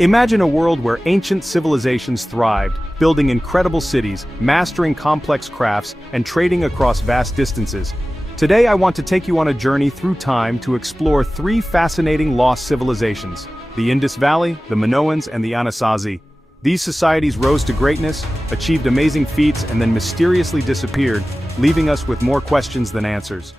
Imagine a world where ancient civilizations thrived, building incredible cities, mastering complex crafts, and trading across vast distances. Today I want to take you on a journey through time to explore three fascinating lost civilizations, the Indus Valley, the Minoans, and the Anasazi. These societies rose to greatness, achieved amazing feats, and then mysteriously disappeared, leaving us with more questions than answers.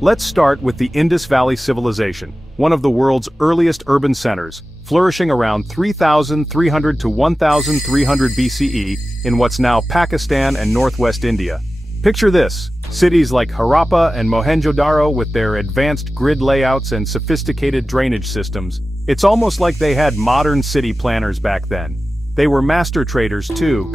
Let's start with the Indus Valley Civilization, one of the world's earliest urban centers, flourishing around 3,300 to 1,300 BCE in what's now Pakistan and northwest India. Picture this, cities like Harappa and Mohenjo-Daro with their advanced grid layouts and sophisticated drainage systems. It's almost like they had modern city planners back then. They were master traders too,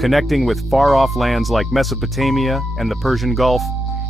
connecting with far-off lands like Mesopotamia and the Persian Gulf,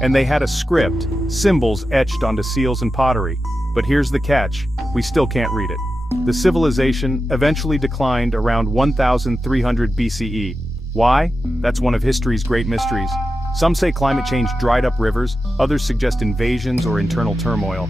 and they had a script, symbols etched onto seals and pottery. But here's the catch, we still can't read it. The civilization eventually declined around 1300 BCE. Why? That's one of history's great mysteries. Some say climate change dried up rivers, others suggest invasions or internal turmoil.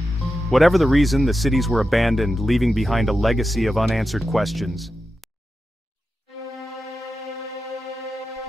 Whatever the reason, the cities were abandoned, leaving behind a legacy of unanswered questions.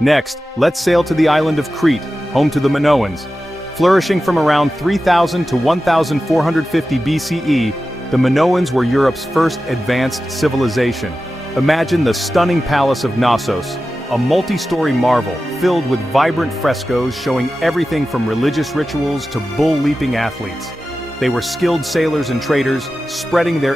Next, let's sail to the island of Crete, home to the Minoans. Flourishing from around 3000 to 1450 BCE, the Minoans were Europe's first advanced civilization. Imagine the stunning palace of Knossos, a multi-story marvel filled with vibrant frescoes showing everything from religious rituals to bull-leaping athletes. They were skilled sailors and traders, spreading their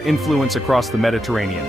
influence across the Mediterranean.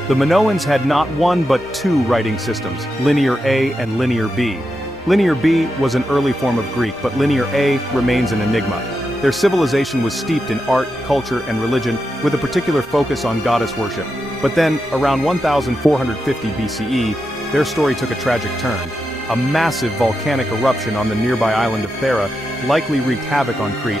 The Minoans had not one but two writing systems, Linear A and Linear B, Linear B was an early form of Greek, but Linear A remains an enigma. Their civilization was steeped in art, culture, and religion, with a particular focus on goddess worship. But then, around 1450 BCE, their story took a tragic turn. A massive volcanic eruption on the nearby island of Thera likely wreaked havoc on Crete,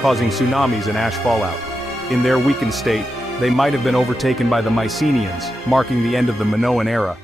causing tsunamis and ash fallout. In their weakened state, they might have been overtaken by the Mycenaeans, marking the end of the Minoan era.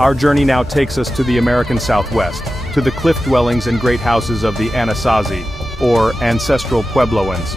Our journey now takes us to the American Southwest, to the cliff dwellings and great houses of the Anasazi, or ancestral Puebloans.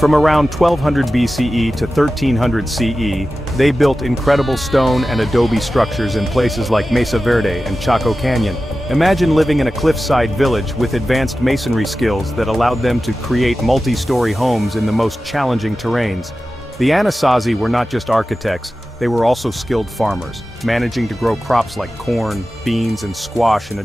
From around 1200 BCE to 1300 CE, they built incredible stone and adobe structures in places like Mesa Verde and Chaco Canyon. Imagine living in a cliffside village with advanced masonry skills that allowed them to create multi-story homes in the most challenging terrains. The Anasazi were not just architects, they were also skilled farmers, managing to grow crops like corn, beans, and squash in a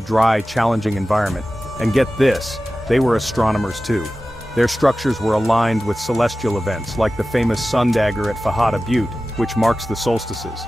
dry, challenging environment. And get this, they were astronomers too. Their structures were aligned with celestial events like the famous sun dagger at Fajada Butte, which marks the solstices.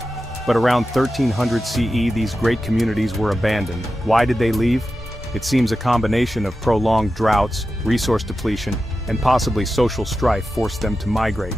But around 1300 CE these great communities were abandoned. Why did they leave? It seems a combination of prolonged droughts, resource depletion, and possibly social strife forced them to migrate.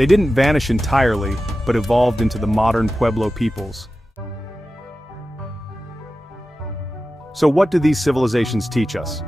They didn't vanish entirely, but evolved into the modern Pueblo peoples. So what do these civilizations teach us?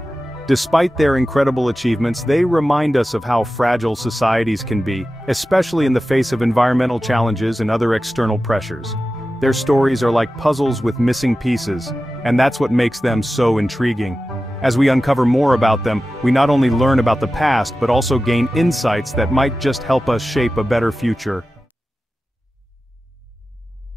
Despite their incredible achievements, they remind us of how fragile societies can be, especially in the face of environmental challenges and other external pressures. Their stories are like puzzles with missing pieces, and that's what makes them so intriguing. As we uncover more about them, we not only learn about the past but also gain insights that might just help us shape a better future.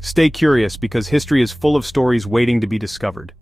Stay curious because history is full of stories waiting to be discovered.